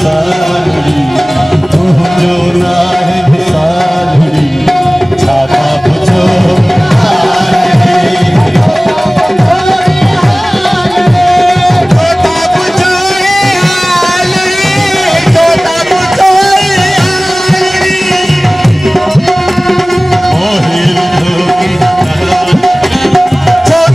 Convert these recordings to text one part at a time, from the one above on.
सारी तुम जो ना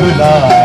그날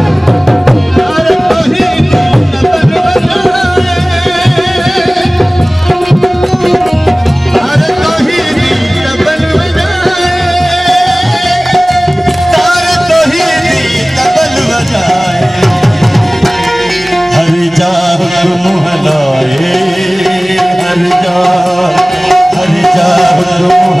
Jornal.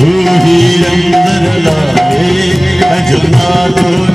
रूढ़ी रूढ़ी